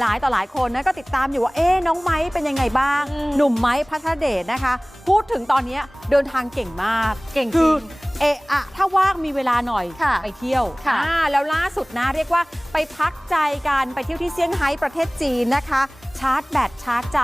หลายต่อหลายคนนะก็ติดตามอยู่ว่าเอ๊ะน้องไม้เป็นยังไงบ้างอืมหนุ่มไม้พัทรเดชนะคะ พูดถึงตอนเนี้ยเดินทางเก่งมาก เก่งจคืริองเอะอะถ้าว่างมีเวลาหน่อยค่ะไปเที่ยวค่ะอ่าแล้วล่าสุดนะเรียกว่าไปพักใจกันไปเที่ยวที่เซี่ยงไฮ้ประเทศจีนนะคะ ชาร์จแบตชาร์จใจ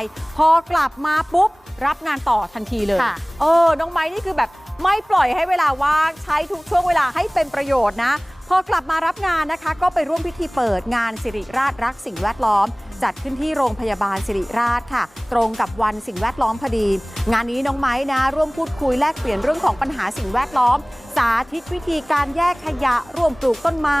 พอกลับมาปุ๊บ รับงานต่อทันทีเลยค่ะเออน้องไม้นี่คือแบบไม่ปล่อยให้เวลาว่างใช้ทุกช่วงเวลาให้เป็นประโยชน์นะ พอกลับมารับงานนะคะ ก็ไปร่วมพิธีเปิดงานสิริราชรักสิ่งแวดล้อม จัดขึ้นที่โรงพยาบาลสิริราชค่ะ ตรงกับวันสิ่งแวดล้อมพอดี งานนี้น้องไม้นะ ร่วมพูดคุยแลกเปลี่ยนเรื่องของปัญหาสิ่งแวดล้อม สาธิตวิธีการแยกขยะร่วมปลูกต้นไม้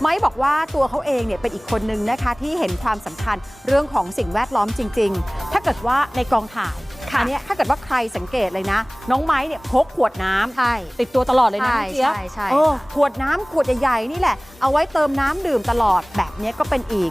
ไม้บอกว่าตัวเขาเองเนี่ยเป็นอีกคนนึงนะคะ ที่เห็นความสำคัญเรื่องของสิ่งแวดล้อมจริง ๆ ถ้าเกิดว่าในกองถ่าย ค่ะอันเนี้ยถ้าเกิดว่าใครสังเกตเลยนะ น้องไม้เนี่ยพกขวดน้ำใช่ติดตัวตลอดเลยนะใช่น้องเจี๊ยบใช่ใช่เออขวดน้ำขวดใหญ่ๆนี่แหละเอาไว้เติมน้ำดื่มตลอดแบบเนี้ยก็เป็นอีก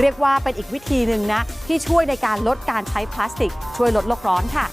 เรียกว่าเป็นอีกวิธีหนึ่งนะ ที่ช่วยในการลดการใช้พลาสติก ช่วยลดโลกร้อนค่ะ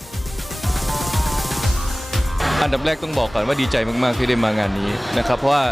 อันดับแรกต้องบอกก่อนว่าดีใจมาก ๆ ที่ได้มางานนี้นะครับเพราะว่า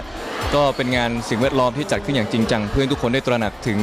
ก็เป็นงานสิ่งแวดล้อมที่จัดขึ้นอย่างจริงจังเพื่อให้ทุกคนได้ตระหนักถึง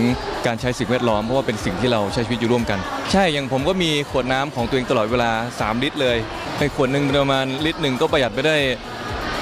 การใช้สิ่งแวดล้อมเพราะว่าเป็นสิ่งที่เราใช้ชีวิตอยู่ร่วมกัน ใช่อย่างผมก็มีขวดน้ำของตัวเองตลอดเวลา 3 ลิตรเลยในขวดหนึ่งประมาณลิตรหนึ่งก็ประหยัดไปได้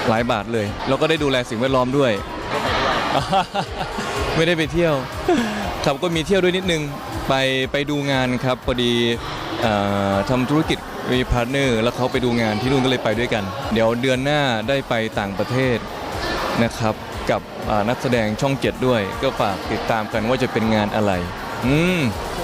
หลายบาทเลย แล้วก็ได้ดูแลสิ่งแวดล้อมด้วย ไม่ได้ไปเที่ยว ครับก็มีเที่ยวด้วยนิดนึงไปไปดูงานครับพอดีอ่อทำธุรกิจมีพาร์ทเนอร์แล้วเขาไปดูงานที่นู่นก็เลยไปด้วยกัน เดี๋ยวเดือนหน้าได้ไปต่างประเทศนะครับ กับอ่านักแสดงช่องเจ็ดด้วย ก็ฝากติดตามกันว่าจะเป็นงานอะไรอืม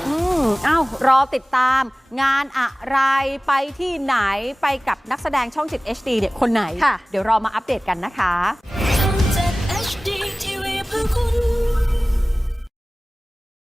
อืมอ้าวรอติดตามงานอะไรไปที่ไหนไปกับนักแสดงช่อง 7 HD เนี่ยคนไหนค่ะเดี๋ยวรอมาอัปเดตกันนะคะ